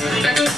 どうぞ。